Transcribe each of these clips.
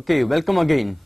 Okay, welcome again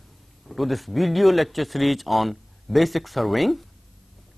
to this video lecture series on basic surveying.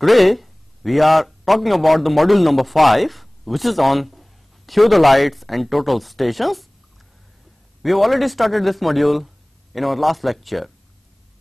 Today we are talking about the module number 5 which is on theodolites and total stations. We have already started this module in our last lecture.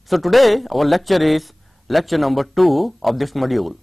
So today our lecture is lecture number 2 of this module.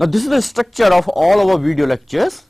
Now this is the structure of all our video lectures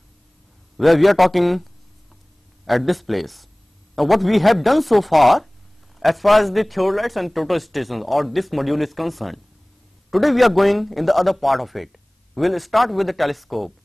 where we are talking at this place. Now what we have done so far as far as the theodolites and total stations or this module is concerned. Today we are going in the other part of it. We will start with the telescope.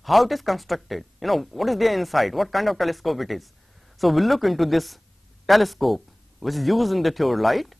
How it is constructed, you know, what is there inside, what kind of telescope it is. So we will look into this telescope which is used in the theodolite.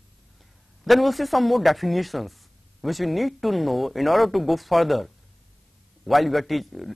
Then we will see some more definitions which we need to know in order to go further while we are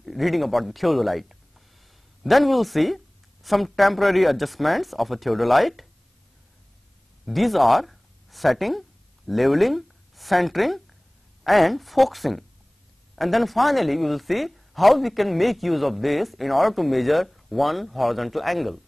reading about the theodolite. Then we will see some temporary adjustments of a theodolite. These are setting, leveling, centering and focusing. And then finally we will see how we can make use of this in order to measure one horizontal angle.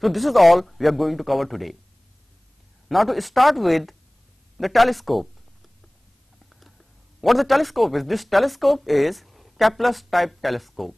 So this is all we are going to cover today. Now to start with the telescope. What the telescope is? This telescope is Kepler's type telescope.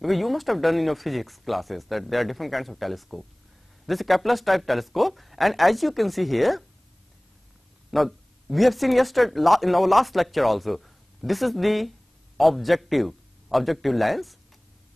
Because you must have done in your physics classes that there are different kinds of telescopes. This is a Kepler's type telescope and as you can see here, now we have seen yesterday in our last lecture also, this is the objective, objective lens,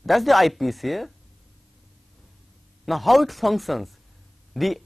that is the eyepiece here. Now how it functions, the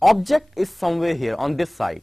object is somewhere here on this side.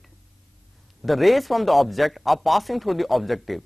The rays from the object are passing through the objective.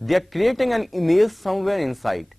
They are creating an image somewhere inside.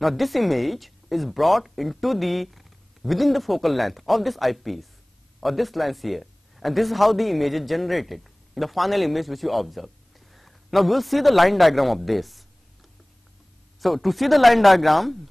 Now this image is brought into the within the focal length of this eyepiece or this lens here and this is how the image is generated, the final image which you observe. Now we will see the line diagram of this. So to see the line diagram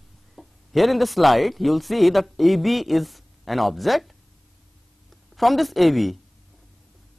here in the slide you will see that AB is an object. From this AB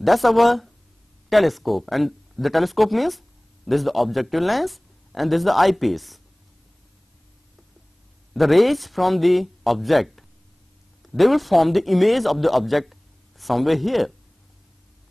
that is our telescope and the telescope means this is the objective lens and this is the eyepiece. The rays from the object they will form the image of the object somewhere here.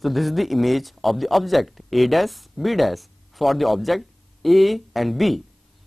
So this is the image of the object A dash B dash for the object A and B.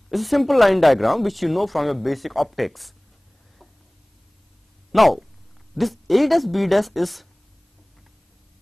It's a simple line diagram which you know from your basic optics. Now this A dash B dash is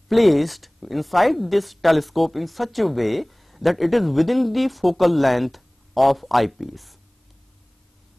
placed inside this telescope in such a way that it is within the focal length of eyepiece.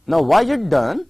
Now why is it done?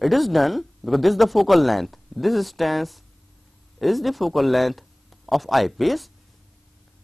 It is done because this is the focal length. This distance is the focal length of eyepiece.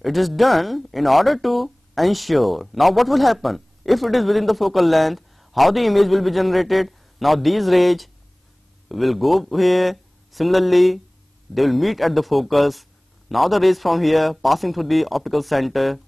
It is done in order to ensure. Now what will happen? If it is within the focal length, how the image will be generated? Now these rays will go here. Similarly, they will meet at the focus. Now the rays from here passing through the optical center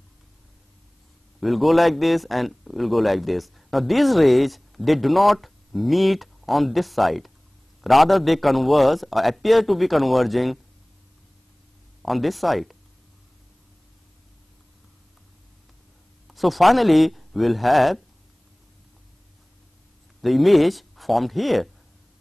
will go like this and will go like this. Now these rays they do not meet on this side rather they converge or appear to be converging on this side. So finally we will have the image formed here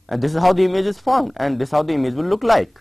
and this is how the image is formed and this is how the image will look like.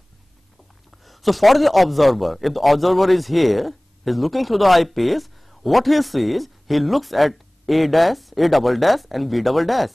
So for the observer, if the observer is here, he is looking through the eyepiece, what he sees, he looks at A dash, A double dash and B double dash,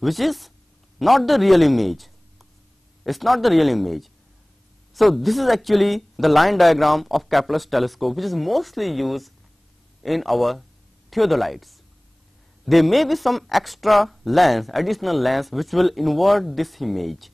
which is not the real image. It's not the real image. So this is actually the line diagram of Kepler's telescope, which is mostly used in our theodolites. There may be some extra lens, additional lens, which will invert this image.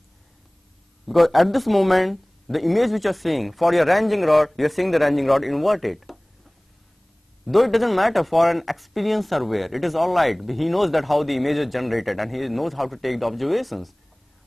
Because at this moment, the image which you are seeing for your ranging rod, you are seeing the ranging rod inverted. Though it doesn't matter for an experienced surveyor, it is alright. He knows that how the image is generated and he knows how to take the observations.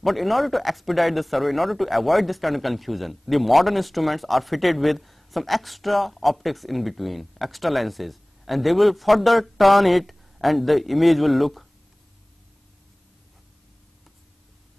But in order to expedite the survey, in order to avoid this kind of confusion, the modern instruments are fitted with some extra optics in between, extra lenses, and they will further turn it and the image will look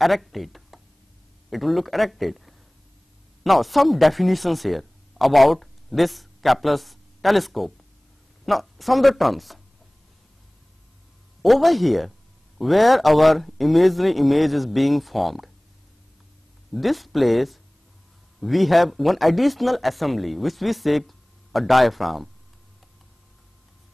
erected. It will look erected. Now, some definitions here about this Kepler's telescope. Now, some of the terms. Over here, where our imaginary image is being formed, this place we have one additional assembly which we say a diaphragm.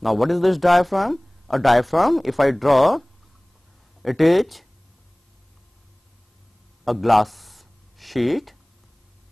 Now what is this diaphragm? A diaphragm if I draw it is a glass sheet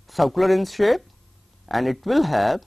circular in shape and it will have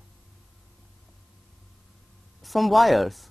some wires.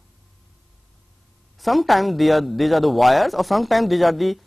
Sometimes they are, these are the wires or sometimes these are the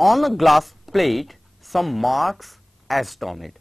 on a glass plate some marks etched on it.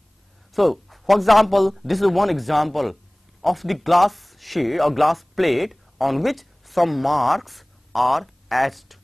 So for example, this is one example of the glass sheet or glass plate on which some marks are etched.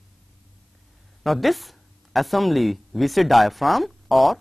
Now this assembly we say diaphragm or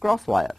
cross wire.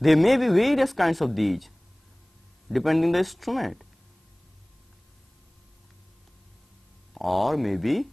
There may be various kinds of these depending the instrument. Or maybe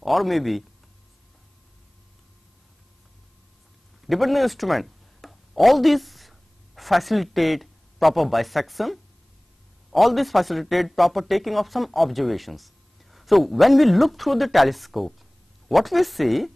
or maybe depending on the instrument all these facilitate proper bisection all these facilitate proper taking of some observations so when we look through the telescope what we see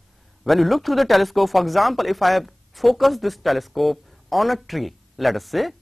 when we look through the telescope for example if I have focused this telescope on a tree let us say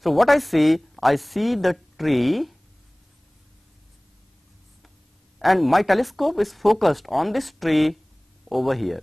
so what I see I see the tree and my telescope is focused on this tree over here.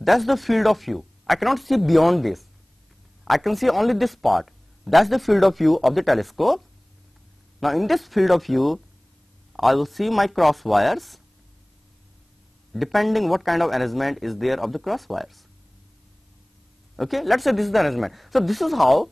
That's the field of view. I cannot see beyond this. I can see only this part. That's the field of view of the telescope. Now in this field of view, I will see my cross wires depending what kind of arrangement is there of the cross wires. Okay, let's say this is the arrangement. So this is how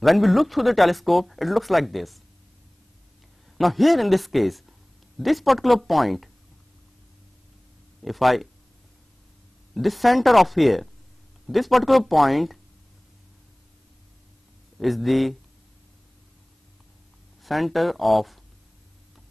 when we look through the telescope, it looks like this. Now here in this case, this particular point, if I, this center of here, this particular point is the center of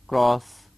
cross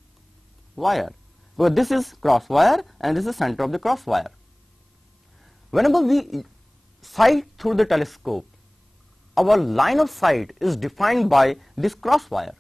wire. Because this is cross wire and this is center of the cross wire. Whenever we sight through the telescope, our line of sight is defined by this cross wire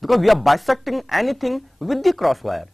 because we are bisecting anything with the cross wire.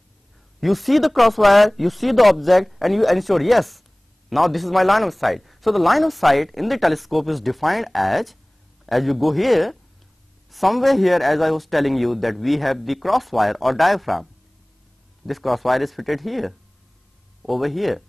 You see the cross wire, you see the object and you ensure yes, now this is my line of sight. So the line of sight in the telescope is defined as, as you go here, somewhere here as I was telling you that we have the cross wire or diaphragm. This cross wire is fitted here, over here.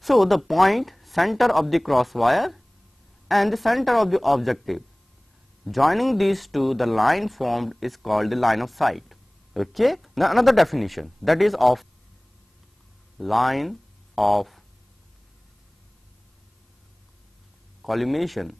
So the point center of the cross wire and the center of the objective Joining these two, the line formed is called the line of sight. Okay. Now another definition that is of line of collimation.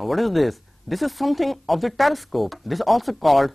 Now what is this? This is something of the telescope. This is also called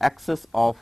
axis of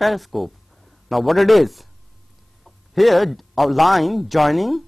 telescope. Now what it is? Here a line joining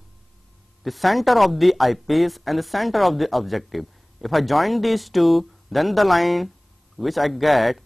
the center of the eyepiece and the center of the objective. If I join these two then the line which I get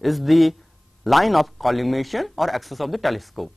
is the line of collimation or axis of the telescope.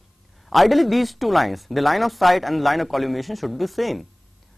Ideally these two lines, the line of sight and line of collimation should be same.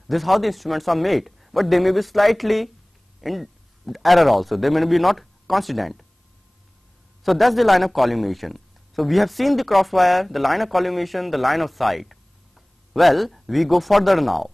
This is how the instruments are made, but they may be slightly in error also, they may be not constant. So that's the line of collimation. So we have seen the cross wire, the line of collimation, the line of sight. Well, we go further now.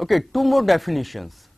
Okay, two more definitions.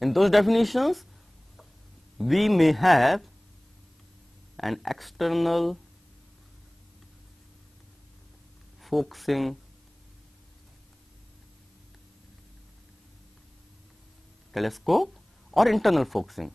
In those definitions, we may have an external focusing telescope or internal focusing.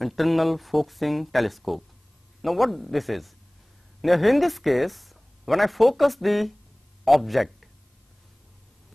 internal focusing telescope. Now what this is? Now in this case, when I focus the object,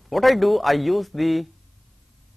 what I do, I use the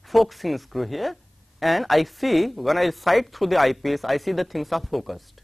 focusing screw here and I see when I sight through the eyepiece, I see the things are focused.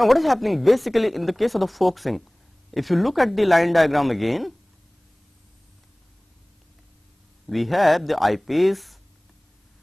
Now what is happening basically in the case of the focusing, if you look at the line diagram again, we have the eyepiece,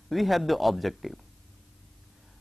we have the objective.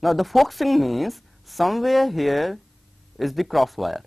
Now the focusing means somewhere here is the cross wire.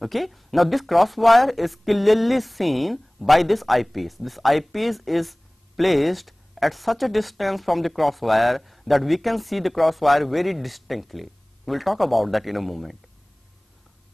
Okay. Now this cross wire is clearly seen by this eyepiece. This eyepiece is placed at such a distance from the cross wire that we can see the cross wire very distinctly. We will talk about that in a moment.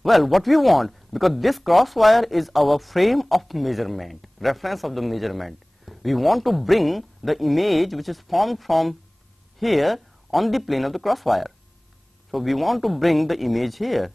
Well, what we want, because this cross wire is our frame of measurement, reference of the measurement. We want to bring the image which is formed from here on the plane of the cross wire. So, we want to bring the image here,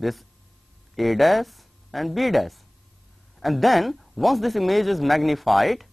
this A dash and B dash. And then once this image is magnified,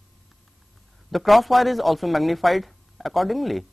the cross wire is also magnified accordingly.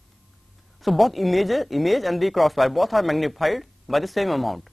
So, both image, image and the cross wire both are magnified by the same amount.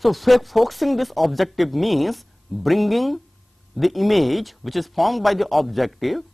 So, focusing this objective means bringing the image which is formed by the objective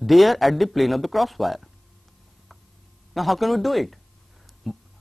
there at the plane of the cross wire. Now, how can we do it?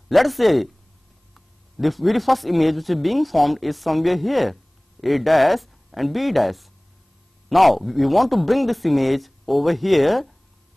Let us say the very first image which is being formed is somewhere here, A dash and B dash. Now, we want to bring this image over here,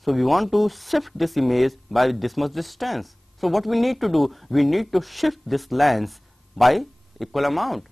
so we want to shift this image by this much distance. So, what we need to do? We need to shift this lens by equal amount.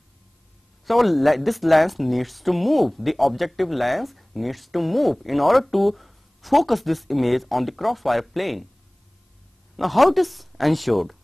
So, this lens needs to move, the objective lens needs to move in order to focus this image on the crosswire plane. Now, how it is ensured?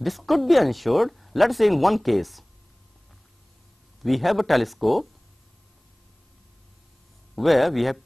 This could be ensured, let us say in one case, we have a telescope where we have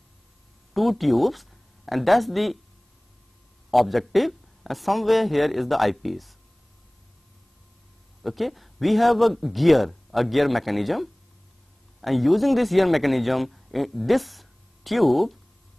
two tubes and that is the objective and somewhere here is the eyepiece. Okay? We have a gear a gear mechanism and using this gear mechanism eh, this tube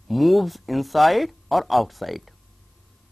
moves inside or outside.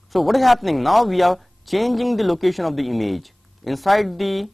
So what is happening? Now we are changing the location of the image inside the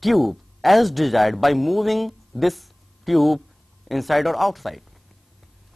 tube as desired by moving this tube inside or outside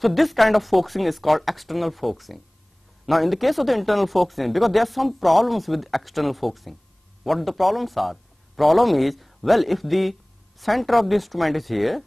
so this kind of focusing is called external focusing now in the case of the internal focusing because there are some problems with external focusing what the problems are? Problem is, well, if the center of the instrument is here,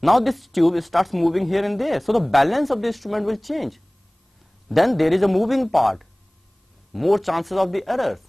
now this tube starts moving here and there. So the balance of the instrument will change. Then there is a moving part, more chances of the errors.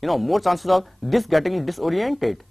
You know, more chances of this getting disoriented.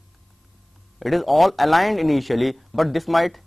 It is all aligned initially, but this might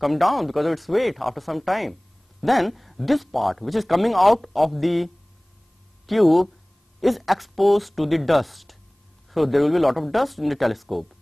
come down because of its weight after some time. Then this part which is coming out of the tube is exposed to the dust. So there will be a lot of dust in the telescope.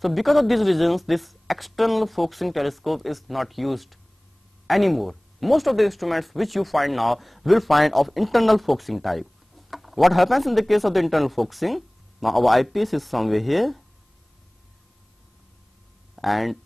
So because of these reasons, this external focusing telescope is not used anymore. Most of the instruments which you find now will find of internal focusing type. What happens in the case of the internal focusing? Now our eyepiece is somewhere here and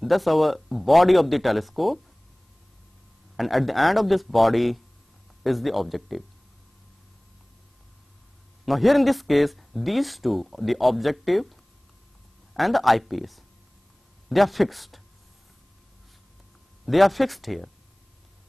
thus our body of the telescope and at the end of this body is the objective. Now here in this case these two the objective and the eyepiece they are fixed. They are fixed here.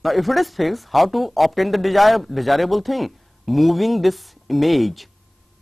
Now if it is fixed how to obtain the desire, desirable thing moving this image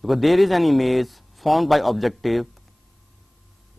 because there is an image formed by objective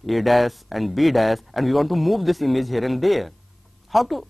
A dash and B dash and we want to move this image here and there. How to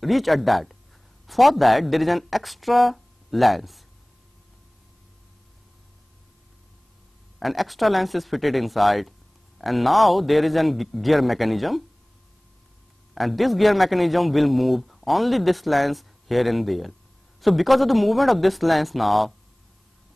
reach at that? For that there is an extra lens. An extra lens is fitted inside and now there is a gear mechanism and this gear mechanism will move only this lens here and there. So because of the movement of this lens now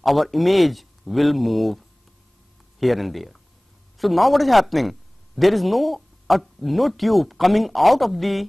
our image will move here and there. So now what is happening? There is no, uh, no tube coming out of the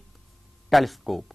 telescope.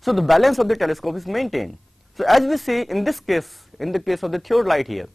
So the balance of the telescope is maintained. So as we see in this case, in the case of the theodolite here,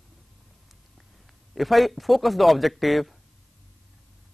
if I focus the objective,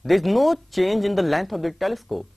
there is no change in the length of the telescope.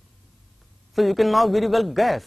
So you can now very well guess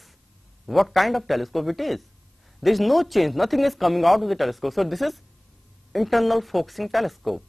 what kind of telescope it is. There is no change, nothing is coming out of the telescope. So this is internal focusing telescope.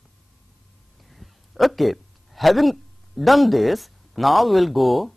Okay, having done this, now we will go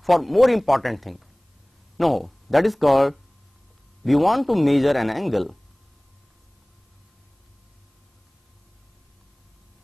for more important thing. No, that is called we want to measure an angle.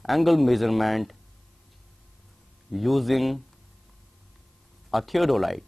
Angle measurement using a theodolite.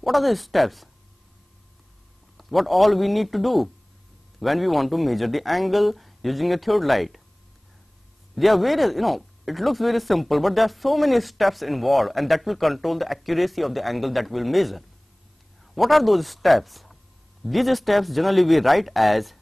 What are the steps? What all we need to do when we want to measure the angle using a theodolite? There are various, you know, it looks very simple, but there are so many steps involved and that will control the accuracy of the angle that we'll measure. What are those steps? These steps generally we write as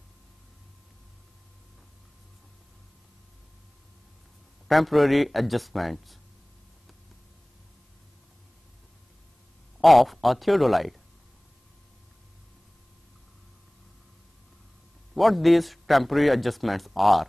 temporary adjustments of a theodolite. What these temporary adjustments are?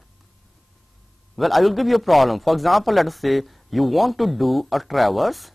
Well, I will give you a problem. For example, let us say you want to do a traverse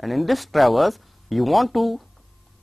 and in this traverse you want to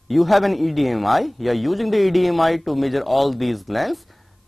you have an EDMI, you are using the EDMI to measure all these lengths.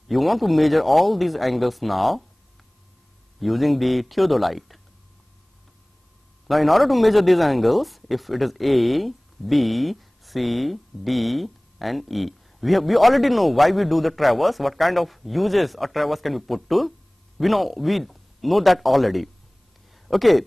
You want to measure all these angles now using the theodolite. Now, in order to measure these angles, if it is A, B, C, D and E, we, have, we already know why we do the traverse, what kind of uses a traverse can be put to. We know, we know that already. Okay,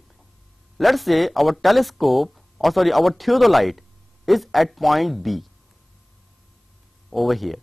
let us say our telescope or sorry our theodolite is at point B over here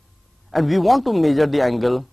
and we want to measure the angle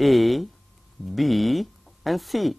A, B and C.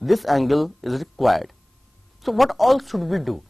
This angle is required. So what all should we do?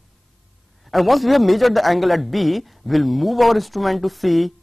And once we have measured the angle at B, we will move our instrument to C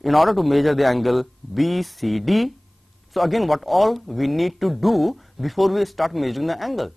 in order to measure the angle BCD. So again what all we need to do before we start measuring the angle?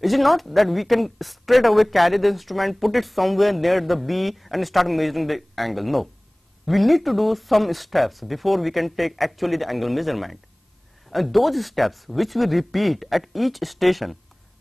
Is it not that we can straight away carry the instrument, put it somewhere near the B and start measuring the angle? No we need to do some steps before we can take actually the angle measurement. And those steps which we repeat at each station,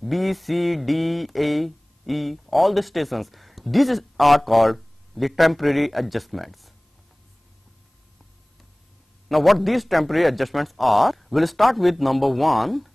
B, C, D, A, E, all the stations, these are called the temporary adjustments. Now what these temporary adjustments are, we'll start with number one,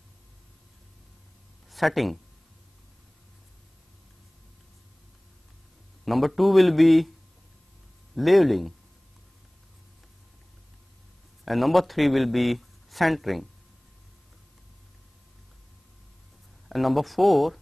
setting. Number two will be leveling and number 3 will be centering and number 4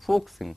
focusing.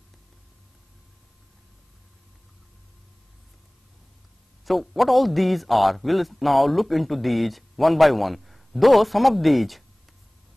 So what all these are, we will now look into these one by one. Though some of these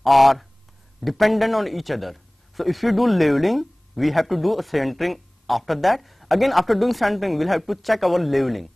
are dependent on each other. So if you do leveling, we have to do a centering after that. Again after doing centering, we will have to check our leveling.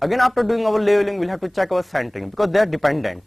Again after doing our leveling, we'll have to check our centering because they are dependent.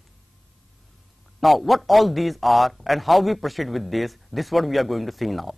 Now what all these are and how we proceed with this, this is what we are going to see now.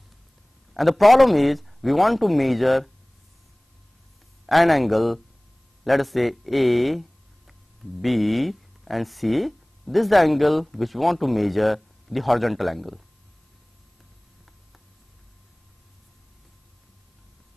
And the problem is we want to measure an angle, let us say A, B and C. This is the angle which we want to measure the horizontal angle.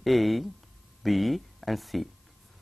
A, B and C.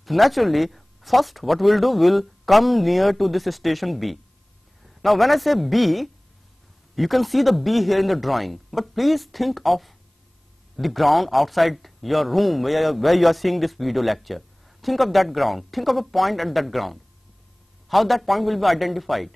So naturally First what we will do, we will come near to this station B. Now when I say B, you can see the B here in the drawing, but please think of the ground outside your room where, where you are seeing this video lecture. Think of that ground, think of a point at that ground. How that point will be identified?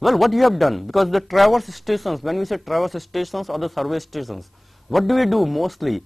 Well, what you have done, because the traverse stations, when we say traverse stations or the survey stations, what do we do mostly?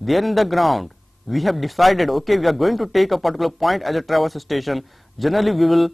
There in the ground, we have decided okay we are going to take a particular point as a traverse station generally we will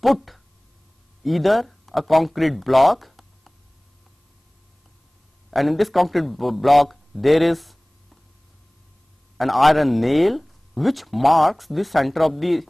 put either a concrete block and in this concrete block there is an iron nail which marks the center of the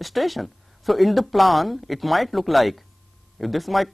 station. So in the plan it might look like if this is my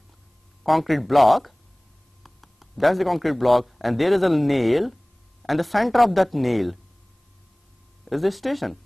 concrete block that's the concrete block and there is a nail and the center of that nail is the station.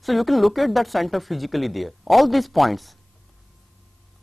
So you can locate that center physically there. All these points,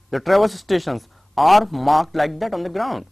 the traverse stations are marked like that on the ground.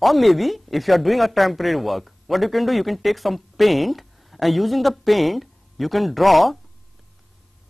Or maybe if you are doing a temporary work, what you can do, you can take some paint and using the paint, you can draw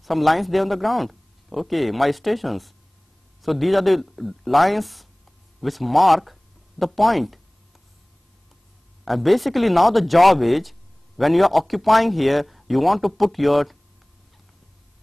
some lines there on the ground. Okay, my stations. So these are the lines which mark the point and basically now the job is when you are occupying here you want to put your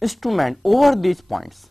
instrument over these points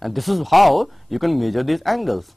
And this is how you can measure these angles.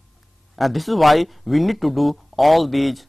And this is why we need to do all these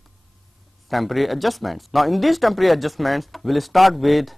temporary adjustments. Now in these temporary adjustments, we'll start with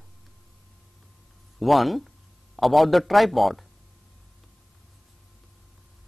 one about the tripod.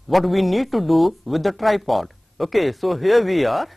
What we need to do with the tripod. Okay, so here we are.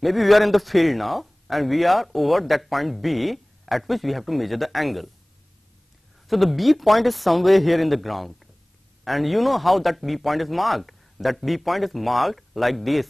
Maybe we are in the field now and we are over that point B at which we have to measure the angle. So the B point is somewhere here in the ground and you know how that B point is marked. That B point is marked like this,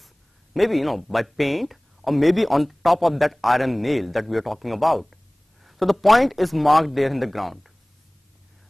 maybe you know by paint or maybe on top of that iron nail that we are talking about. So the point is marked there in the ground.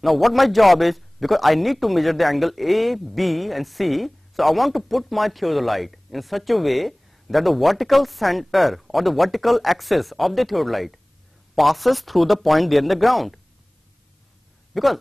Now what my job is, because I need to measure the angle A, B and C, so I want to put my theodolite in such a way that the vertical center or the vertical axis of the theodolite passes through the point there in the ground. Because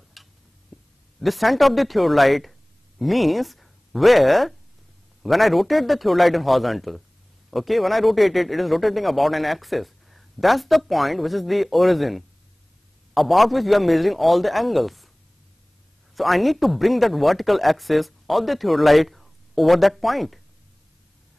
the center of the theodolite means where when I rotate the theodolite in horizontal, okay, when I rotate it, it is rotating about an axis. That's the point which is the origin about which we are measuring all the angles. So I need to bring that vertical axis of the theodolite over that point.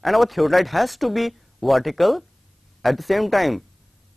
And our theodolite has to be vertical at the same time.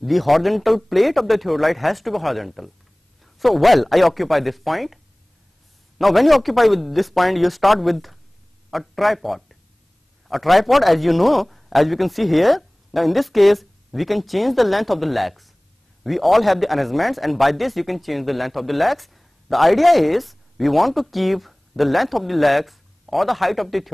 The horizontal plate of the theodolite has to be horizontal. So well, I occupy this point. Now when you occupy with this point, you start with a tripod. A tripod as you know, as we can see here, now in this case we can change the length of the legs. We all have the arrangements and by this you can change the length of the legs. The idea is we want to keep the length of the legs or the height of the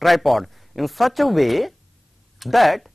tripod in such a way that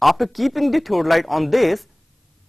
after keeping the theodolite on this,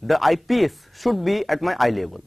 the eyepiece should be at my eye level.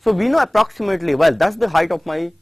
So we know approximately, well, that's the height of my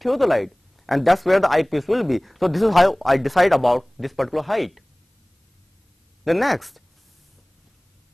theodolite and that's where the eyepiece will be. So this is how I decide about this particular height. The next,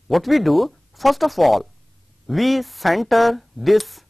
what we do, first of all, we center this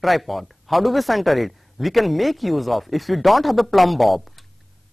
tripod. How do we center it? We can make use of, if you don't have a plumb bob,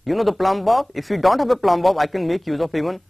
you know the plumb bob, if you don't have a plumb bob, I can make use of even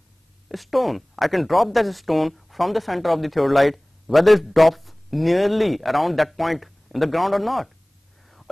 a stone. I can drop that stone from the center of the theodolite, whether it drops nearly around that point in the ground or not.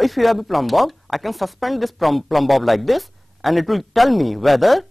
If you have a plumb bob, I can suspend this plumb bob like this and it will tell me whether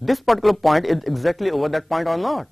this particular point is exactly over that point or not.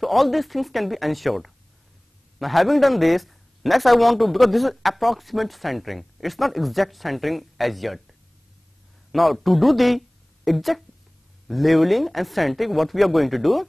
So all these things can be ensured. Now having done this, next I want to, because this is approximate centering, it's not exact centering as yet. Now to do the exact leveling and centering, what we are going to do,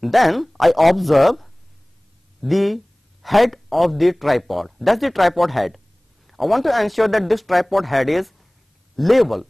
then I observe the head of the tripod. That's the tripod head. I want to ensure that this tripod head is level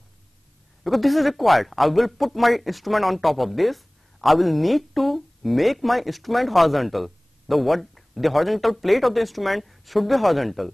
because this is required. I will put my instrument on top of this. I will need to make my instrument horizontal. The what the horizontal plate of the instrument should be horizontal.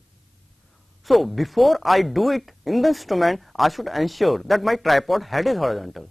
So before I do it in the instrument, I should ensure that my tripod head is horizontal.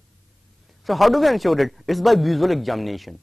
So how do we ensure it? It's by visual examination.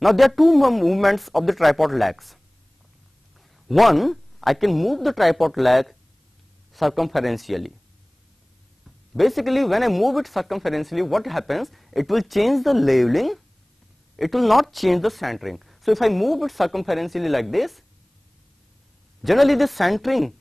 Now there are two movements of the tripod legs. One, I can move the tripod leg circumferentially. Basically, when I move it circumferentially, what happens? It will change the leveling. It will not change the centering. So if I move it circumferentially like this, generally the centering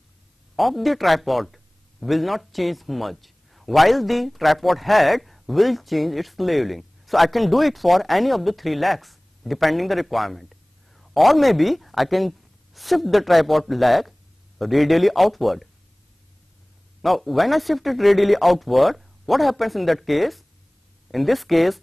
of the tripod will not change much, while the tripod head will change its leveling. So I can do it for any of the three legs depending the requirement. Or maybe I can shift the tripod leg radially outward. Now when I shift it radially outward, what happens in that case? In this case,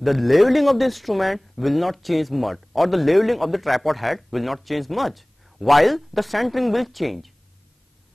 the leveling of the instrument will not change much or the leveling of the tripod head will not change much while the centering will change.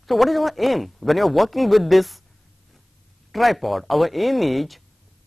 So what is our aim when you are working with this tripod? Our aim is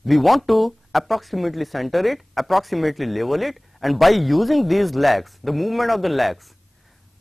we want to approximately center it, approximately level it and by using these legs, the movement of the legs,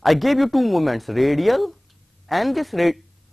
I gave you two movements, radial and this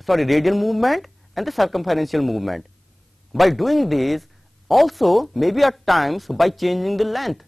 sorry radial movement and the circumferential movement. By doing this, also maybe at times by changing the length,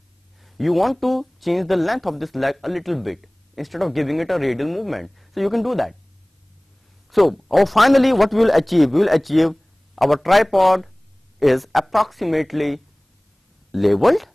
you want to change the length of this leg a little bit instead of giving it a radial movement. So you can do that. So oh, finally what we will achieve, we will achieve our tripod is approximately leveled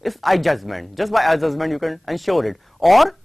is eye judgment. Just by eye judgment you can ensure it. Or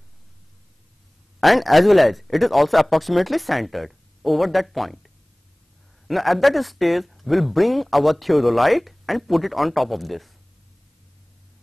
and as well as it is also approximately centered over that point. Now at that stage we'll bring our theodolite and put it on top of this.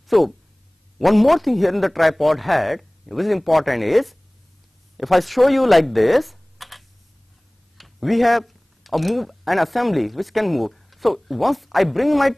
So one more thing here in the tripod head which is important is if I show you like this we have a move an assembly which can move. So once I bring my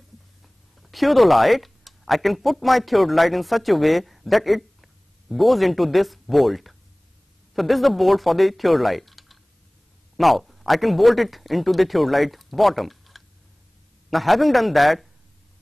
theodolite I can put my theodolite in such a way that it goes into this bolt. So this is the bolt for the theodolite. Now I can bolt it into the theodolite bottom. Now having done that,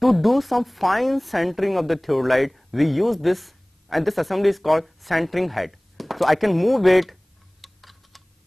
to do some fine centering of the theodolite, we use this and this assembly is called centering head. So I can move it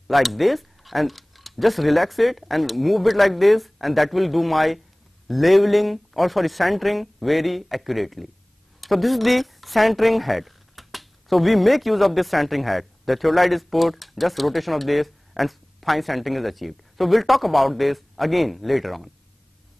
like this and just relax it and move it like this and that will do my leveling or sorry centering very accurately. So this is the centering head. So we make use of this centering head. The theodolite is put, just rotation of this and fine centering is achieved. So we'll talk about this again later on.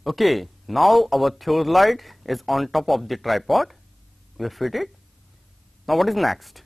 Okay, now our theodolite is on top of the tripod. We fit it. Now what is next?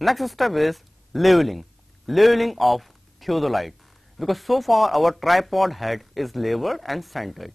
Next step is leveling. Leveling of theodolite because so far our tripod head is leveled and centered.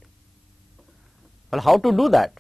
Well, how to do that?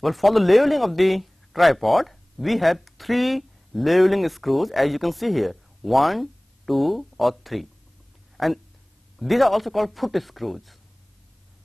Well, for the leveling of the tripod, we have three leveling screws as you can see here, one, two or three. And these are also called foot screws.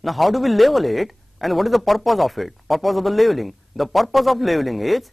Now, how do we level it and what is the purpose of it? Purpose of the leveling. The purpose of leveling is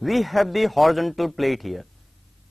we have the horizontal plate here.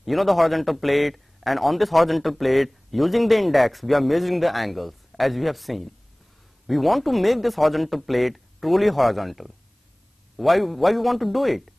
You know the horizontal plate and on this horizontal plate using the index we are measuring the angles as we have seen. We want to make this horizontal plate truly horizontal. Why, why we want to do it?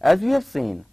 As we have seen,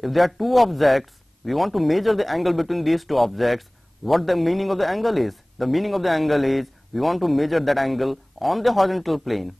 if there are two objects, we want to measure the angle between these two objects, what the meaning of the angle is? The meaning of the angle is we want to measure that angle on the horizontal plane,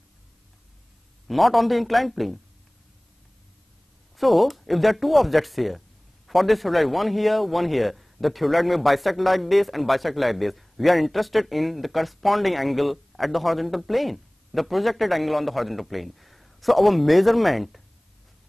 not on the inclined plane. So, if there are two objects here, for this theodolite, one here, one here, the theodolite may bisect like this and bisect like this. We are interested in the corresponding angle at the horizontal plane, the projected angle on the horizontal plane. So our measurement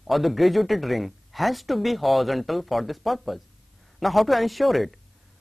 or the graduated ring has to be horizontal for this purpose. Now how to ensure it?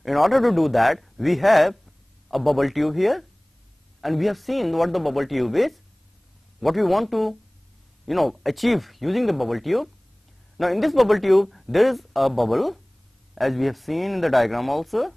In order to do that, we have a bubble tube here and we have seen what the bubble tube is, what we want to you know achieve using the bubble tube. Now in this bubble tube, there is a bubble as we have seen in the diagram also.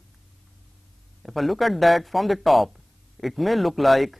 If I look at that from the top, it may look like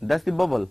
that's the bubble.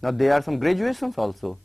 Now there are some graduations also.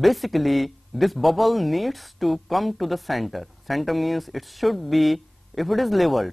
Basically, this bubble needs to come to the center. Center means it should be, if it is leveled,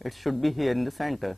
it should be here in the center.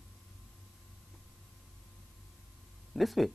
This way.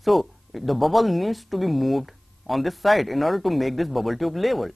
So, the bubble needs to be moved on this side in order to make this bubble tube level.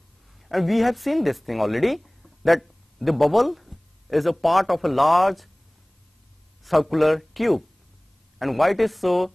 And we have seen this thing already that the bubble is a part of a large circular tube. And why it is so?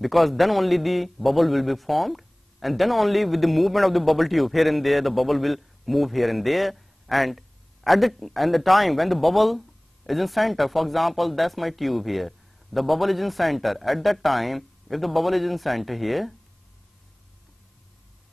Because then only the bubble will be formed and then only with the movement of the bubble tube here and there the bubble will move here and there and at the, and the time when the bubble is in center for example that's my tube here the bubble is in center at that time if the bubble is in center here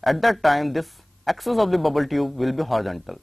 at that time this axis of the bubble tube will be horizontal.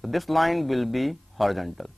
So this line will be horizontal.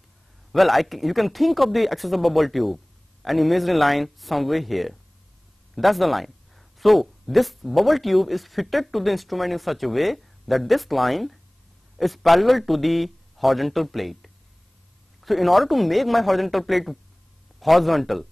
Well, I you can think of the axis of bubble tube, an imaginary line somewhere here. That's the line. So this bubble tube is fitted to the instrument in such a way that this line is parallel to the horizontal plate. So in order to make my horizontal plate horizontal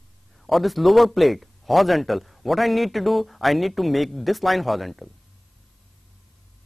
or this lower plate horizontal, what I need to do, I need to make this line horizontal.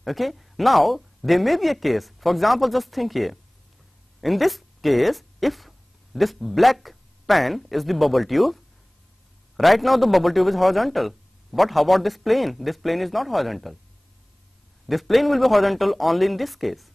Okay. Now, there may be a case, for example, just think here. In this case, if this black pen is the bubble tube, right now the bubble tube is horizontal. But how about this plane? This plane is not horizontal. This plane will be horizontal only in this case.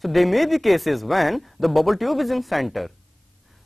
So there may be cases when the bubble tube is in center.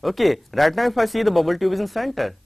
Okay, right now if I see the bubble tube is in center,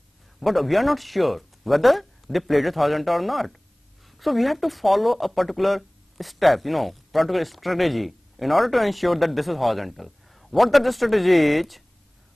but we are not sure whether the plate is horizontal or not. So we have to follow a particular step, you know, particular strategy in order to ensure that this is horizontal. What that strategy is,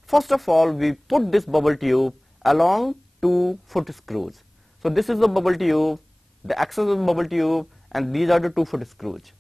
first of all, we put this bubble tube along two foot screws. So this is the bubble tube, the axis of the bubble tube and these are the two foot screws.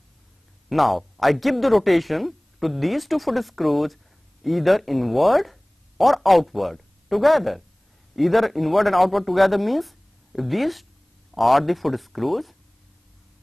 Now I give the rotation to these two foot screws either inward or outward together. Either inward and outward together means these are the foot screws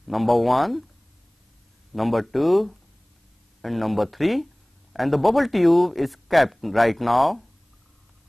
number 1, number 2 and number 3 and the bubble tube is kept right now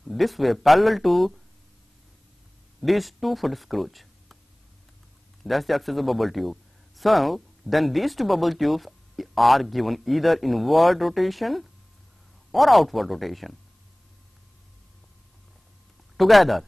this way parallel to these two foot screws. That is the axis of bubble tube. So, then these two bubble tubes are given either inward rotation or outward rotation. Together,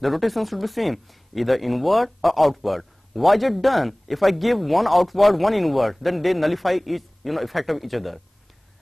the rotation should be same, either inward or outward. Why is it done? If I give one outward, one inward, then they nullify each, you know, effect of each other.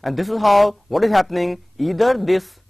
And this is how, what is happening, either this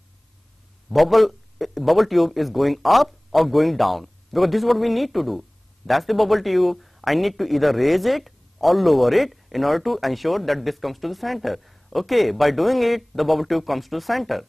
bubble, bubble tube is going up or going down, because this is what we need to do. That's the bubble tube. I need to either raise it or lower it in order to ensure that this comes to the center. Okay, by doing it, the bubble tube comes to the center.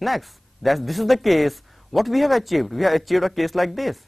Next, that this is the case. What we have achieved? We have achieved a case like this.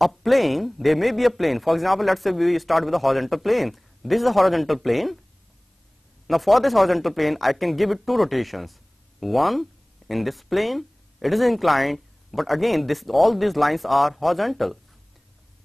A plane, there may be a plane. For example, let's say we start with a horizontal plane. This is a horizontal plane. Now for this horizontal plane, I can give it two rotations. One in this plane, it is inclined, but again, this all these lines are horizontal.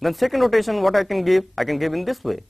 Then second rotation, what I can give? I can give in this way.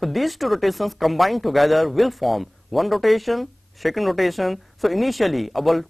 So these two rotations combined together will form one rotation, second rotation. So initially, our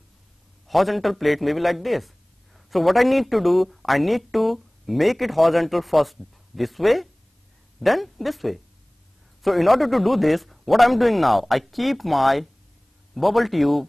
horizontal plate may be like this. So what I need to do, I need to make it horizontal first this way, then this way. So in order to do this, what I am doing now, I keep my bubble tube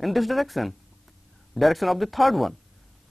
in this direction, direction of the third one.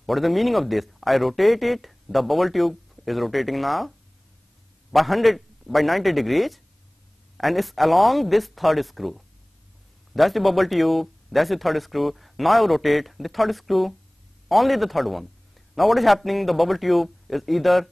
What is the meaning of this? I rotate it, the bubble tube is rotating now by 100 by 90 degrees and it's along this third screw. That's the bubble tube, that's the third screw. Now I rotate the third screw, only the third one. Now what is happening? The bubble tube is either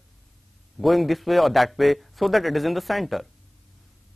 going this way or that way so that it is in the center.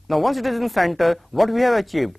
Now once it is in center, what we have achieved?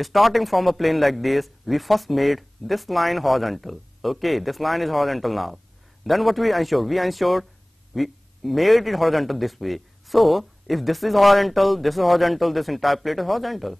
Starting from a plane like this, we first made this line horizontal. Okay, this line is horizontal now. Then what we ensure? We ensure we made it horizontal this way. So if this is horizontal, this is horizontal, this entire plate is horizontal.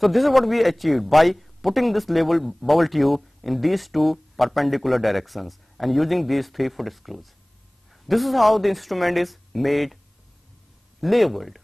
So this is what we achieved by putting this level bubble tube in these two perpendicular directions and using these three foot screws. This is how the instrument is made leveled.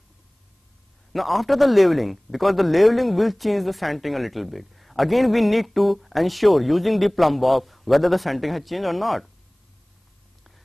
Now after the leveling, because the leveling will change the centering a little bit, again we need to ensure using the plumb bob whether the centering has changed or not.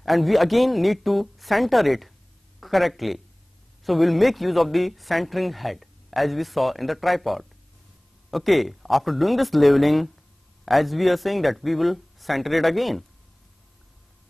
And we again need to center it correctly. So we'll make use of the centering head as we saw in the tripod. Okay, after doing this leveling, as we are saying that we will center it again.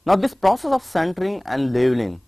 Now this process of centering and leveling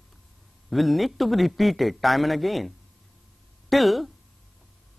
will need to be repeated time and again till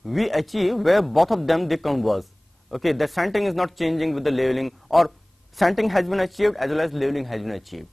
we achieve where both of them they converge. Okay, the centering is not changing with the leveling or centering has been achieved as well as leveling has been achieved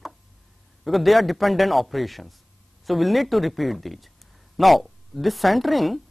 because they are dependent operations. So we'll need to repeat these. Now this centering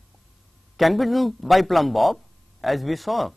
can be done by plumb bob as we saw.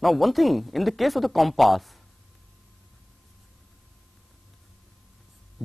Now one thing in the case of the compass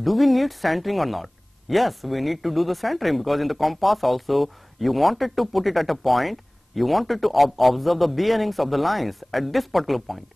do we need centering or not? Yes, we need to do the centering because in the compass also you wanted to put it at a point, you wanted to ob observe the bearings of the lines at this particular point.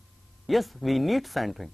Yes, we need centering.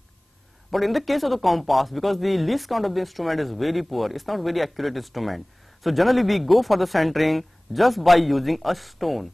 But in the case of the compass, because the least count of the instrument is very poor, it's not very accurate instrument. So generally we go for the centering just by using a stone.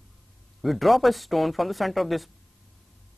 We drop a stone from the center of this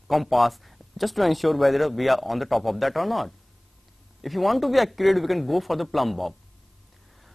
compass just to ensure whether we are on the top of that or not. If you want to be accurate, we can go for the plumb bob.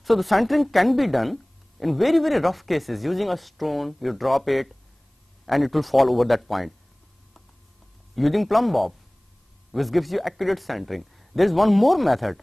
So the centering can be done in very, very rough cases using a stone, you drop it and it will fall over that point. Using plumb bob, which gives you accurate centering. There is one more method,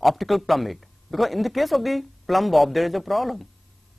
optical plummet. Because in the case of the plumb bob, there is a problem.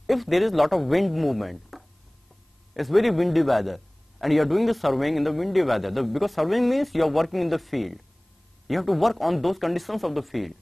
If there is lot of wind movement, it's very windy weather, and you are doing the surveying in the windy weather. The, because surveying means you are working in the field. You have to work on those conditions of the field.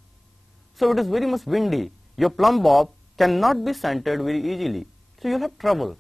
So it is very much windy. Your plumb bob cannot be centered very easily. So you will have trouble.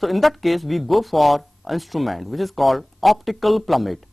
So in that case, we go for instrument which is called optical plummet.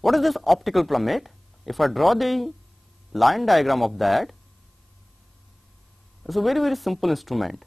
What is this optical plummet? If I draw the line diagram of that. It's a very very simple instrument.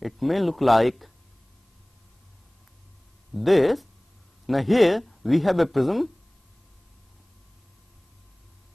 It may look like this. Now here we have a prism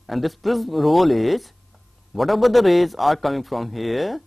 and this prism role is whatever the rays are coming from here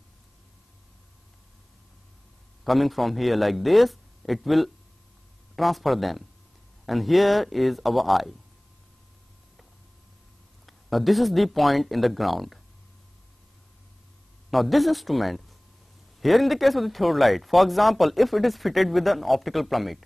coming from here like this it will transfer them and here is our eye. Now this is the point in the ground. Now this instrument here in the case of the theodolite for example if it is fitted with an optical plummet.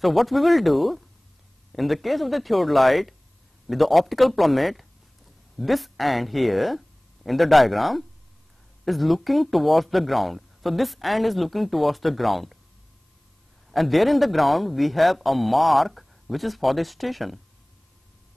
So what we will do in the case of the theodolite with the optical plummet this end here in the diagram is looking towards the ground. So this end is looking towards the ground and there in the ground we have a mark which is for the station.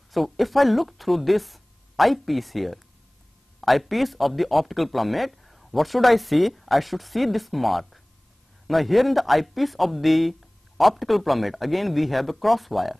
So if I look through this eyepiece here, eyepiece of the optical plummet, what should I see? I should see this mark. Now here in the eyepiece of the optical plummet again we have a cross wire.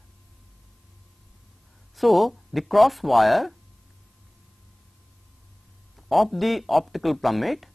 So the cross wire of the optical plummet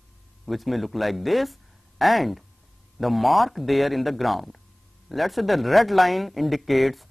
which may look like this and the mark there in the ground. Let us say the red line indicates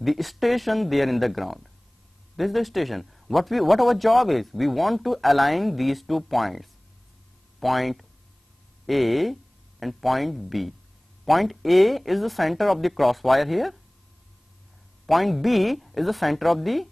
the station there in the ground. This is the station. What we what our job is? We want to align these two points, point A and point B. Point A is the center of the cross wire here. Point B is the center of the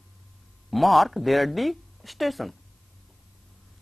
mark there at the station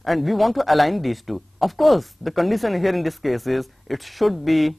and we want to align these two. Of course, the condition here in this case is it should be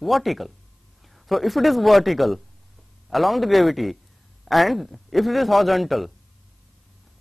vertical. So, if it is vertical along the gravity and if it is horizontal,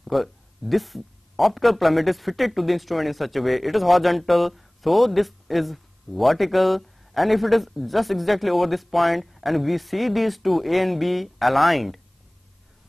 because this optical plummet is fitted to the instrument in such a way, it is horizontal, so this is vertical and if it is just exactly over this point and we see these two A and B aligned,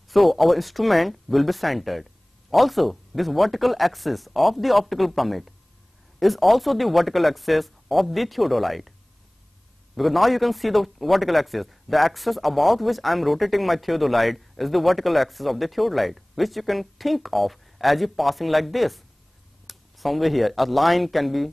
so our instrument will be centered. Also, this vertical axis of the optical plummet is also the vertical axis of the theodolite. Because now you can see the vertical axis. The axis about which I am rotating my theodolite is the vertical axis of the theodolite, which you can think of as if passing like this. Somewhere here, a line can be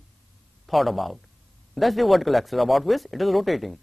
thought about. That's the vertical axis about which it is rotating.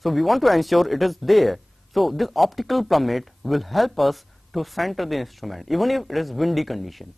So we want to ensure it is there. So this optical plummet will help us to center the instrument even if it is windy condition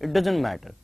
it does not matter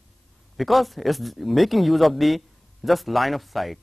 because it is making use of the just line of sight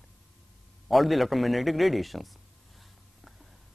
or the electromagnetic radiations.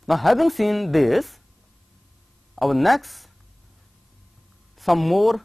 Now having seen this our next some more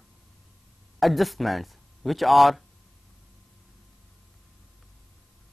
adjustments which are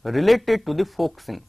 related to the focusing.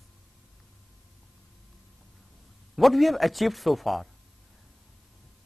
What we have achieved so far?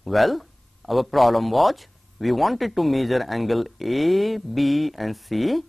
Well, our problem was we wanted to measure angle A, B and C.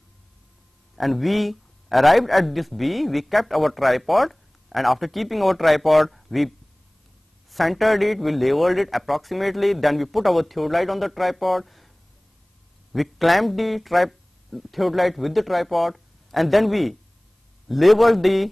And we arrived at this B, we kept our tripod. And after keeping our tripod we centered it, we leveled it approximately, then we put our theodolite on the tripod, we clamped the theodolite with the tripod. And then we leveled the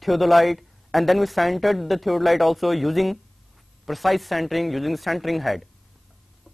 theodolite and then we centered the theodolite also using precise centering using centering head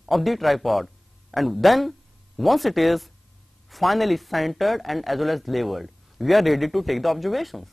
of the tripod. And then once it is finally centered and as well as leveled we are ready to take the observations.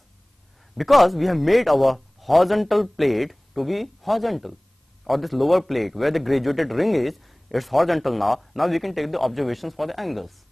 Because we have made our horizontal plate to be horizontal or this lower plate where the graduated ring is it's horizontal now. Now we can take the observations for the angles.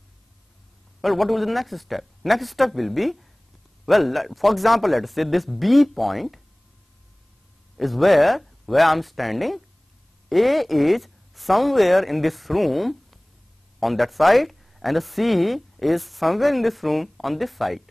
Well what will be the next step? Next step will be well for example let us say this B point is where where I am standing, A is somewhere in this room on that side and the C is somewhere in this room on this side.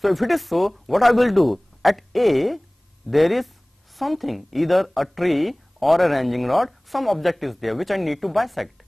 So if it is so, what I will do? At A, there is something, either a tree or a ranging rod, some object is there which I need to bisect.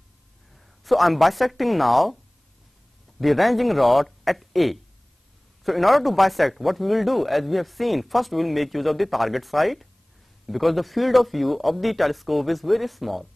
So I am bisecting now the ranging rod at A. So in order to bisect, what we will do, as we have seen, first we will make use of the target sight because the field of view of the telescope is very small.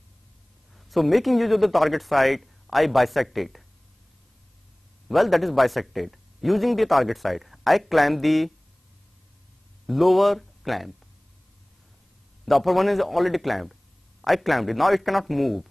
So making use of the target sight, I bisect it. Well, that is bisected. Using the target sight, I clamp the lower clamp. The upper one is already clamped. I clamped it. Now it cannot move.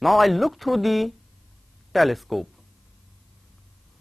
Now I look through the telescope.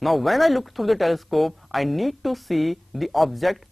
Now when I look through the telescope, I need to see the object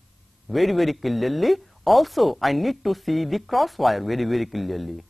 very very clearly. Also, I need to see the cross wire very very clearly.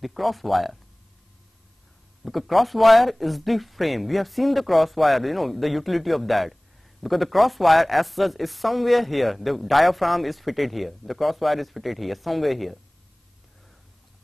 The cross wire. Because cross wire is the frame. We have seen the cross wire, you know, the utility of that. Because the cross wire as such is somewhere here. The diaphragm is fitted here. The cross wire is fitted here, somewhere here.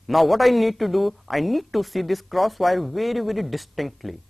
Now what I need to do, I need to see this cross wire very very distinctly.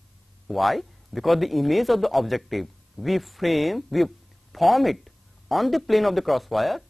Why? Because the image of the objective, we frame, we form it on the plane of the cross wire.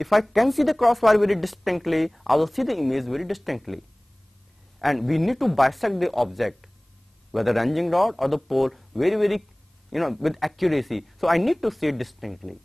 If I can see the cross wire very distinctly, I will see the image very distinctly. And we need to bisect the object, whether ranging rod or the pole, very very, you know, with accuracy. So I need to see it distinctly.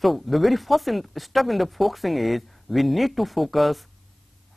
So the very first in step in the focusing is we need to focus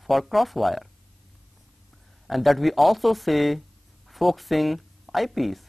for cross wire and that we also say focusing eyepiece.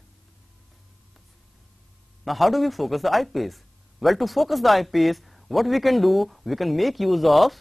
Now how do we focus the eyepiece? Well to focus the eyepiece what we can do we can make use of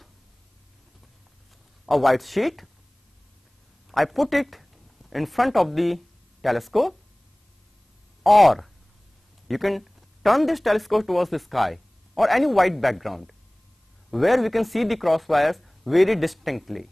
a white sheet. I put it in front of the telescope or you can turn this telescope towards the sky or any white background where we can see the cross wires very distinctly.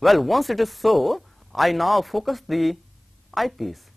Well, once it is so, I now focus the eyepiece.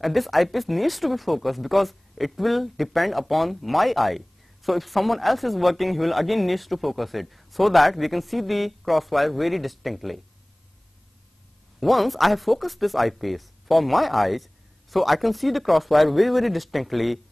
And this eyepiece needs to be focused because it will depend upon my eye. So if someone else is working, he will again needs to focus it so that we can see the crosswire very distinctly. Once I have focused this eyepiece for my eyes, so I can see the crosswire very very distinctly,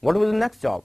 what will the next job?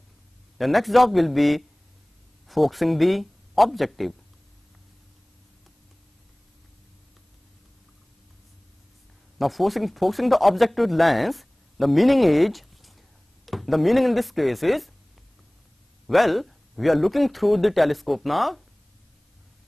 The next job will be focusing the objective. Now focusing, focusing the objective lens, the meaning is, the meaning in this case is, well, we are looking through the telescope now,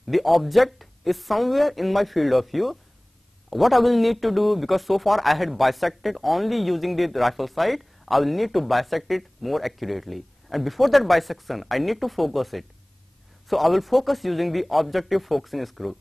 the object is somewhere in my field of view, what I will need to do, because so far I had bisected only using the rifle sight, I will need to bisect it more accurately. And before that bisection, I need to focus it. So I will focus using the objective focusing screw.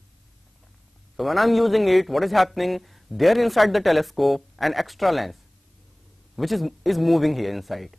So when I am using it, what is happening? There inside the telescope an extra lens which is, is moving here inside.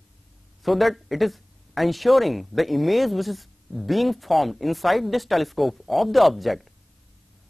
So that it is ensuring the image which is being formed inside this telescope of the object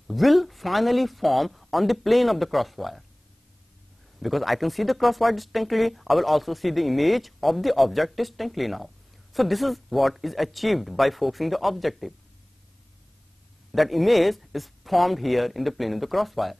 will finally form on the plane of the crosswire. Because I can see the crosswire distinctly, I will also see the image of the object distinctly now. So this is what is achieved by focusing the objective. That image is formed here in the plane of the crosswire.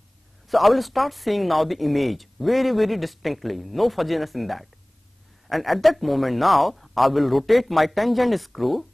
So I will start seeing now the image very very distinctly, no fuzziness in that. And at that moment now I will rotate my tangent screw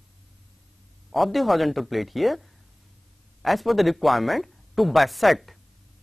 of the horizontal plate here as per the requirement to bisect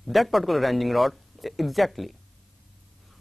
that particular ranging rod exactly.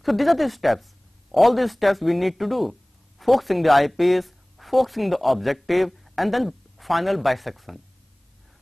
So these are the steps. All these steps we need to do. Focusing the eyepiece, focusing the objective and then final bisection.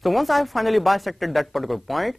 So once I have finally bisected that particular point,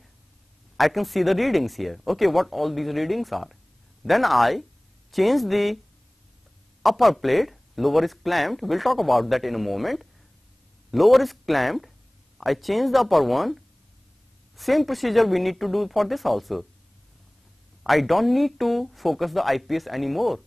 I can see the readings here. Okay, what all these readings are. Then I change the upper plate, lower is clamped, we will talk about that in a moment. Lower is clamped, I change the upper one, same procedure we need to do for this also. I don't need to focus the eyepiece anymore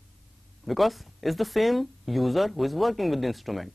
because it's the same user who is working with the instrument.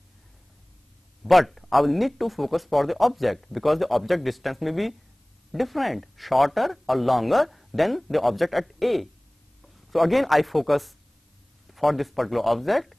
But I will need to focus for the object because the object distance may be different, shorter or longer than the object at A. So again I focus for this particular object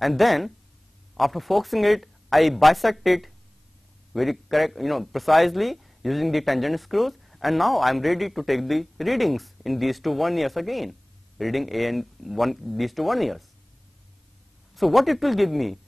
and then after focusing it I bisect it very correct you know precisely using the tangent screws and now I am ready to take the readings in these two verniers again reading A and one, these two verniers. So what it will give me?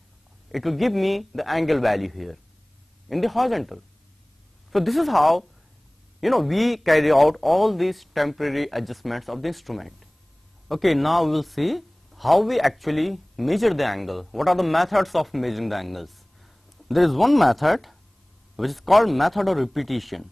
It will give me the angle value here in the horizontal. So this is how you know we carry out all these temporary adjustments of the instrument. Okay, now we will see how we actually measure the angle. What are the methods of measuring the angles? There is one method which is called method of repetition.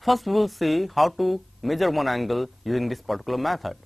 First we will see how to measure one angle using this particular method.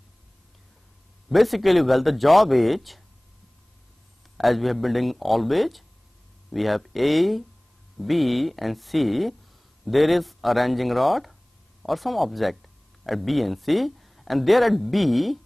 Basically, well, the jaw is, as we have been doing always, we have A, B and C, there is a ranging rod or some object at B and C and there at B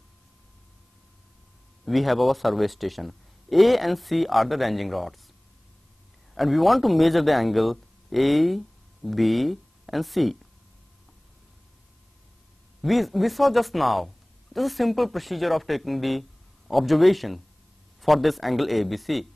we have our survey station. A and C are the ranging rods and we want to measure the angle A, B and C. We, we saw just now, this is a simple procedure of taking the observation for this angle ABC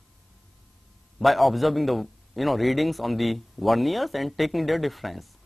by observing the you know readings on the verniers and taking their difference.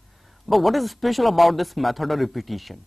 But what is special about this method of repetition?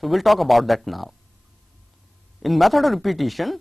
So we'll talk about that now. In method of repetition,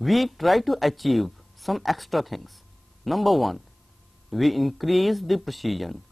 we try to achieve some extra things. Number one, we increase the precision.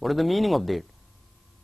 What is the meaning of that?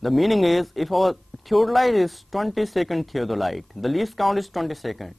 The meaning is if our theodolite is 20 second theodolite, the least count is 20 second.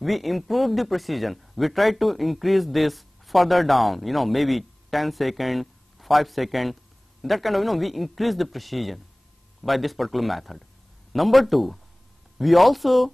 We improve the precision. We try to increase this further down, you know, maybe 10 second, 5 second, that kind of, you know, we increase the precision by this particular method. Number two, we also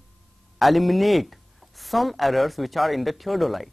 eliminate some errors which are in the theodolite.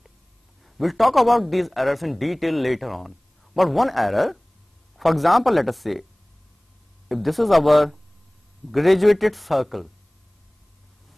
We'll talk about these errors in detail later on. But one error, for example, let us say if this is our graduated circle,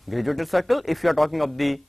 graduated circle, if you are talking of the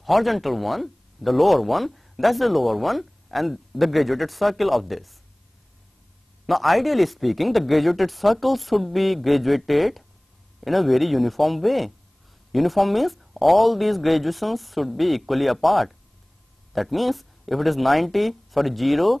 horizontal one, the lower one, that's the lower one and the graduated circle of this. Now ideally speaking, the graduated circles should be graduated in a very uniform way. Uniform means all these graduations should be equally apart. That means if it is 90, sorry 0,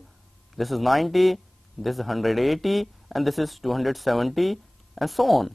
this is 90, this is 180, and this is 270 and so on.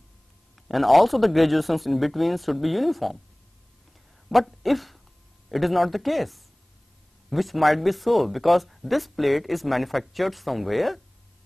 And also the graduations in between should be uniform. But if it is not the case, which might be so because this plate is manufactured somewhere,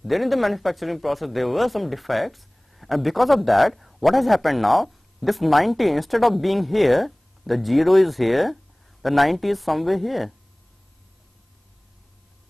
then in the manufacturing process there were some defects and because of that what has happened now, this 90 instead of being here, the 0 is here, the 90 is somewhere here.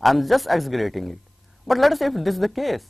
I am just exaggerating it. But let us say if this is the case,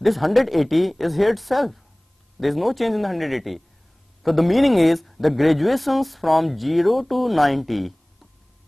this 180 is here itself. There is no change in the 180. So the meaning is the graduations from 0 to 90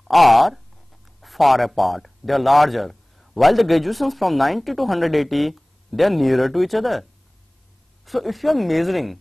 are far apart. They are larger. While the graduations from 90 to 180, they are nearer to each other. So if you are measuring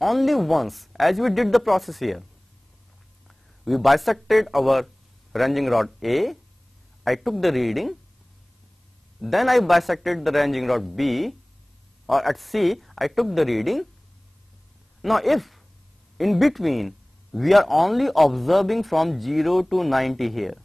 only once, as we did the process here, we bisected our ranging rod A, I took the reading, then I bisected the ranging rod B, or at C I took the reading. Now if in between we are only observing from 0 to 90 here,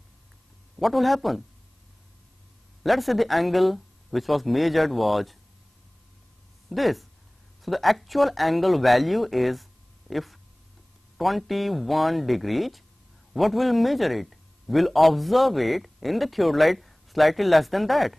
what will happen? Let us say the angle which was measured was this. So the actual angle value is if 21 degrees, what will measure it? We'll observe it in the theodolite slightly less than that.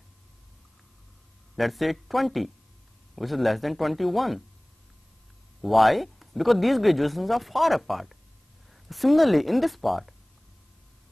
Let's say 20 which is less than 21. Why? Because these graduations are far apart. Similarly, in this part,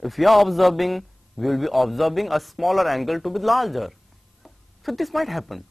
if we are observing, we will be observing a smaller angle to be larger. So this might happen.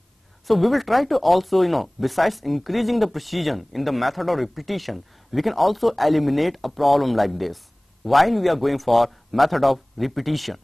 So we will try to also, you know, besides increasing the precision in the method of repetition, we can also eliminate a problem like this while we are going for method of repetition.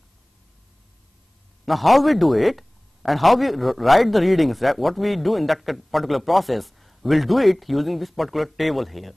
Now how we do it and how we write the readings, right, what we do in that particular process, we'll do it using this particular table here.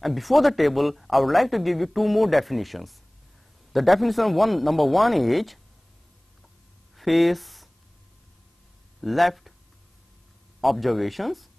And before the table, I would like to give you two more definitions. The definition one, number one is face left observations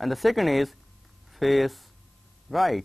and the second is face right.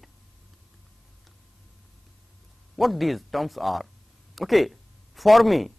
What these terms are? Okay, for me,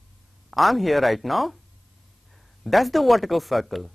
I'm here right now. That's the vertical circle.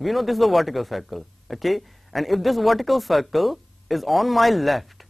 We know this is the vertical circle. Okay, and if this vertical circle is on my left,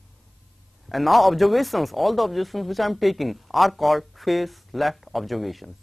and now observations, all the observations which I'm taking are called face left observations.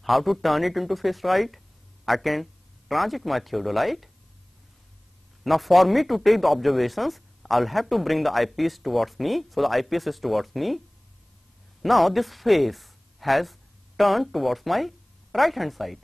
How to turn it into face right? I can transit my theodolite. Now for me to take the observations, I'll have to bring the eyepiece towards me. So the eyepiece is towards me. Now this face has turned towards my right hand side.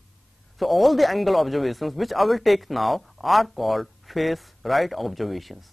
So all the angle observations which I will take now are called face right observations.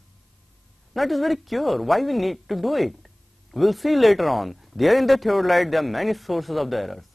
Now it is very clear why we need to do it. We'll see later on. There in the theodolite there are many sources of the errors.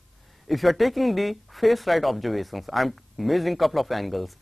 If you are taking the face right observations, I am measuring couple of angles.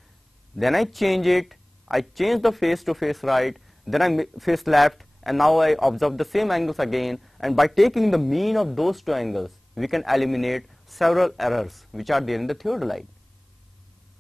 Then I change it. I change the face to face right. Then I face left and now I observe the same angles again and by taking the mean of those two angles we can eliminate several errors which are there in the theodolite.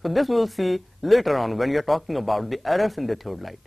So this we will see later on when we are talking about the errors in the theodolite.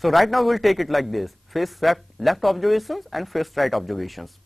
So right now we will take it like this, face left, left observations and face right observations.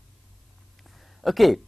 Okay,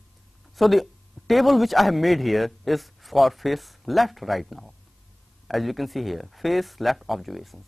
so the table which I have made here is for face left right now. As you can see here, face left observations.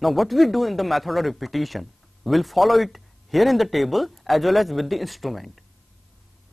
Now what we do in the method of repetition, we'll follow it here in the table as well as with the instrument.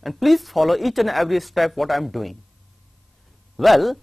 And please follow each and every step what I am doing. Well,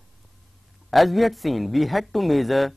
as we had seen, we had to measure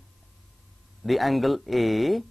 the angle A,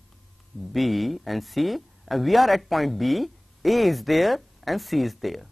B and C and we are at point B, A is there and C is there.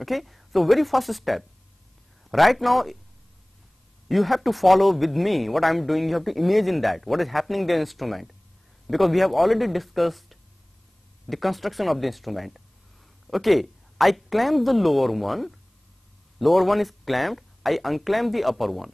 Okay. So, very first step, right now you have to follow with me what I am doing, you have to imagine that, what is happening in the instrument because we have already discussed the construction of the instrument. Okay, I clamp the lower one, lower one is clamped, I unclamp the upper one.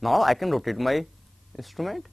Now I can rotate my instrument.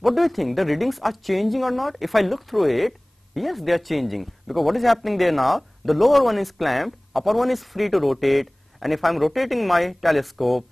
What do you think? The readings are changing or not? If I look through it, yes, they are changing because what is happening there now? The lower one is clamped, upper one is free to rotate, and if I am rotating my telescope,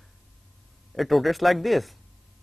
it rotates like this.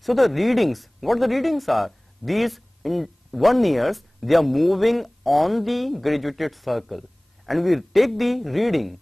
So the readings, what the readings are? These in verniers, they are moving on the graduated circle, and we take the reading,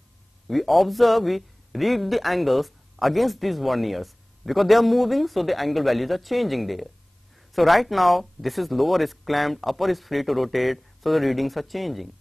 we observe, we read the angles against these verniers because they are moving so the angle values are changing there. So right now this is lower is clamped, upper is free to rotate so the readings are changing.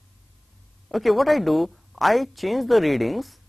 Okay, what I do, I change the readings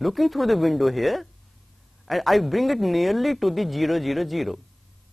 looking through the window here and I bring it nearly to the 0, 0, 0.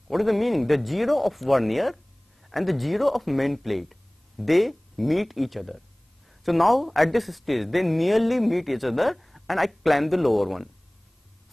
What is the meaning? The 0 of vernier and the 0 of main plate, they meet each other. So now at this stage, they nearly meet each other and I clamp the lower one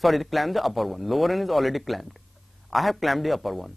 sorry clamp the upper one. Lower one is already clamped I have clamped the upper one.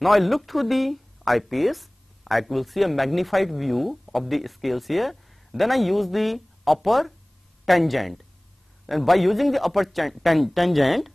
Now I look through the eyepiece. I will see a magnified view of the scales here. Then I use the upper tangent. And by using the upper tangent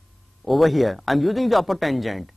over here I am using the upper tangent.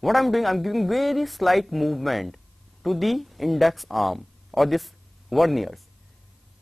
What I am doing I am giving very slight movement to the index arm or this verniers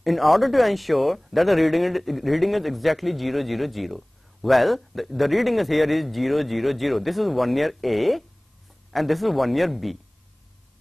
in order to ensure that the reading is, reading is exactly 0, 0, 0. Well, the, the reading is here is 0, 0, 0. This is vernier A and this is vernier B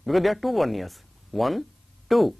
because there are two verniers, 1, 2.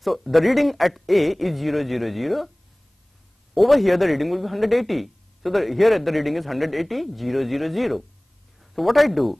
So, the reading at A is 0, 0, 0. Over here the reading will be 180. So, the, here at the reading is 180, 0, 0, 0. So, what I do?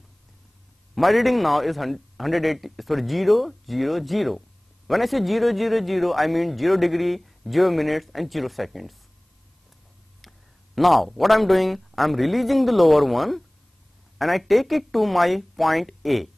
My reading now is 180, sorry 0, 0, 0. When I say 0, 0, 0, I mean 0 degree, 0 minutes and 0 seconds. Now, what I am doing, I am releasing the lower one and I take it to my point A.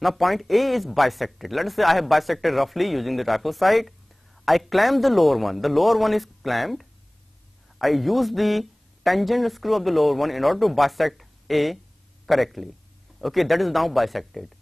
Now, point A is bisected. Let us say I have bisected roughly using the sight. I clamp the lower one. The lower one is clamped. I use the tangent screw of the lower one in order to bisect A correctly. Okay, that is now bisected.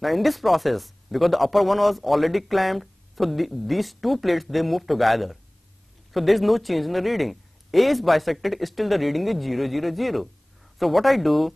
Now, in this process, because the upper one was already clamped so the, these two plates they move together. So there is no change in the reading. A is bisected still the reading is 0 0 0 so what i do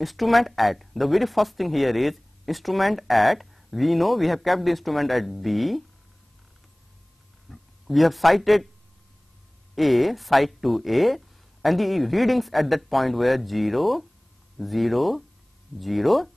instrument at the very first thing here is instrument at we know we have kept the instrument at b. We have sighted a sight to a and the readings at that point were 0 0 0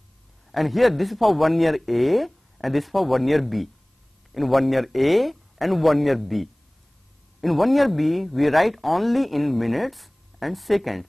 and here this is for vernier a and this for vernier B. In vernier A and vernier B. In vernier B, we write only in minutes and seconds.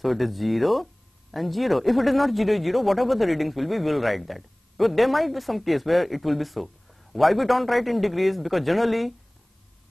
So it is 0 and 0. If it is not 0, 0, whatever the readings will be, we will write that. But there might be some case where it will be so. Why we don't write in degrees? Because generally,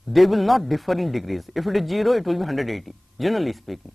they will not differ in degrees. If it is 0, it will be 180, generally speaking.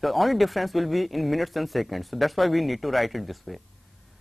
So only difference will be in minutes and seconds. So that's why we need to write it this way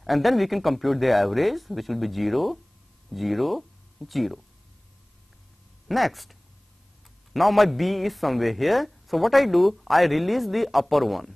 and then we can compute the average which will be 0, 0, 0. Next, now my B is somewhere here. So what I do, I release the upper one.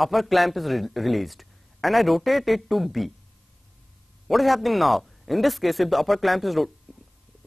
upper clamp is re released and I rotate it to B. What is happening now? In this case, if the upper clamp is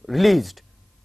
released,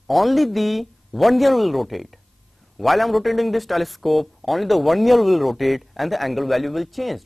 only the vernier will rotate. While I am rotating this telescope, only the vernier will rotate and the angle value will change.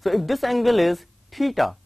So if this angle is theta,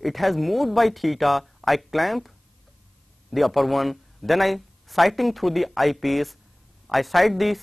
it has moved by theta, I clamp the upper one, then I sighting through the eyepiece, I sight the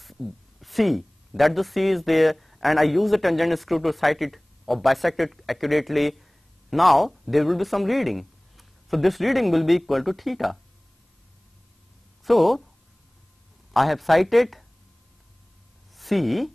C, that the C is there and I use the tangent screw to sight it or bisect it accurately. Now there will be some reading. So this reading will be equal to theta. So I have sighted C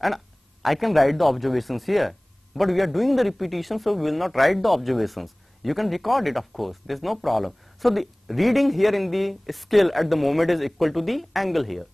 and I can write the observations here. But we are doing the repetition so we will not write the observations. You can record it of course, there is no problem. So the reading here in the scale at the moment is equal to the angle here.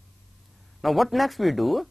Now what next we do?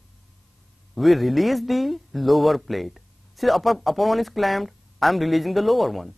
We release the lower plate. See the upper, upper one is clamped, I am releasing the lower one.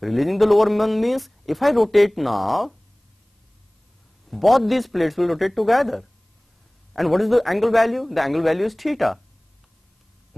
Releasing the lower one means if I rotate now, both these plates will rotate together. And what is the angle value? The angle value is theta.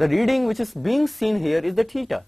The reading which is being seen here is the theta.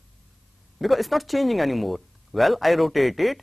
Because it's not changing anymore. Well, I rotate it,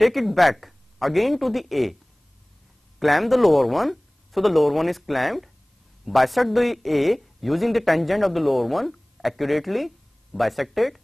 take it back again to the A, clamp the lower one, so the lower one is clamped, bisect the A using the tangent of the lower one. Accurately bisected.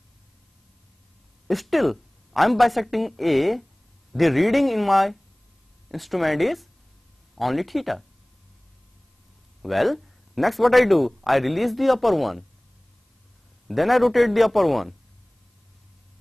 Still, I am bisecting A, the reading in my instrument is only theta. Well, next what I do, I release the upper one, then I rotate the upper one,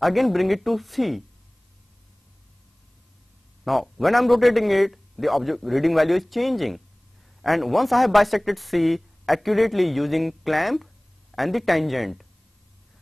again bring it to C. Now, when I am rotating it, the object reading value is changing. And once I have bisected C accurately using clamp and the tangent,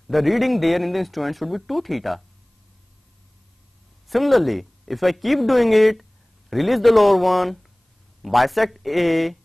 the reading there in the instrument should be 2 theta. Similarly, if I keep doing it, release the lower one, bisect A,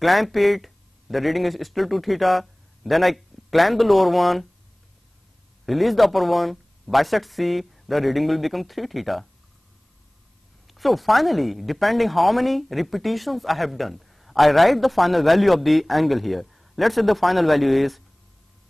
clamp it, the reading is still 2 theta, then I clamp the lower one, release the upper one, bisect C, the reading will become 3 theta. So finally, depending how many repetitions I have done, I write the final value of the angle here. Let's say the final value is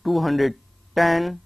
210,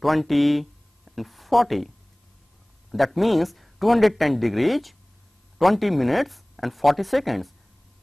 20 and 40. That means 210 degrees, 20 minutes and 40 seconds.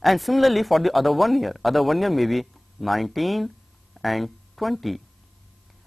And similarly for the other vernier, other vernier may be 19 and 20.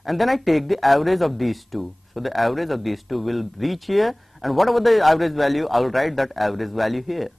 And then I take the average of these two. So the average of these two will reach here and whatever the average value, I will write that average value here.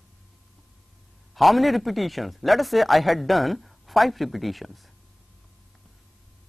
How many repetitions? Let us say I had done 5 repetitions.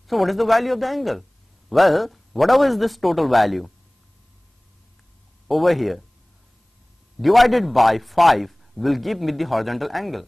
So what is the value of the angle? Well, whatever is this total value over here divided by 5 will give me the horizontal angle.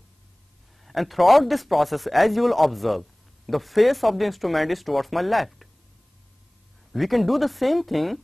And throughout this process as you will observe the face of the instrument is towards my left. We can do the same thing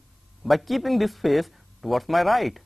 by keeping this face towards my right.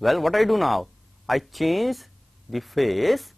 Well, what I do now? I change the face,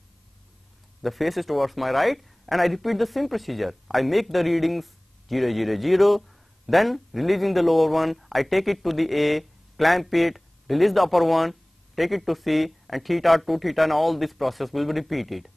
the face is towards my right and I repeat the same procedure. I make the readings 0, 0, 0, then releasing the lower one, I take it to the A, clamp it, release the upper one, take it to C and theta, 2 theta and all this process will be repeated.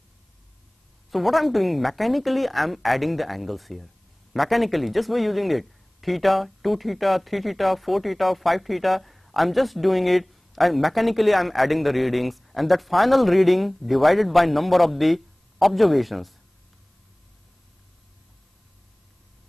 So what I am doing mechanically I am adding the angles here. Mechanically just by using it theta, 2 theta, 3 theta, 4 theta, 5 theta I am just doing it and mechanically I am adding the readings and that final reading divided by number of the observations.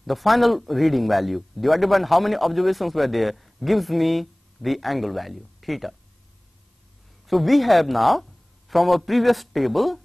The final reading value divided by how many observations were there gives me the angle value theta. So we have now from our previous table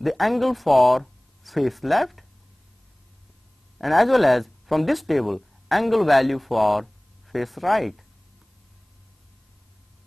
the angle for face left and as well as from this table angle value for face right.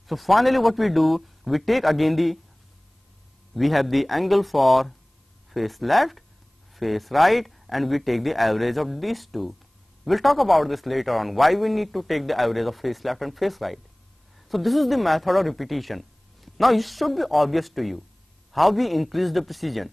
So finally what we do we take again the we have the angle for face left face right and we take the average of these two. We will talk about this later on why we need to take the average of face left and face right. So this is the method of repetition. Now it should be obvious to you how we increase the precision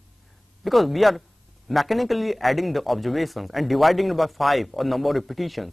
because we are mechanically adding the observations and dividing it by 5 or number of repetitions.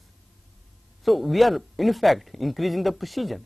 So we are in effect increasing the precision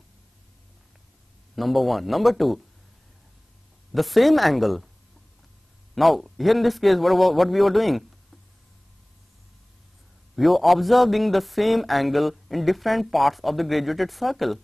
number 1. Number 2 the same angle Now, here in this case, what, what we were doing? We were observing the same angle in different parts of the graduated circle.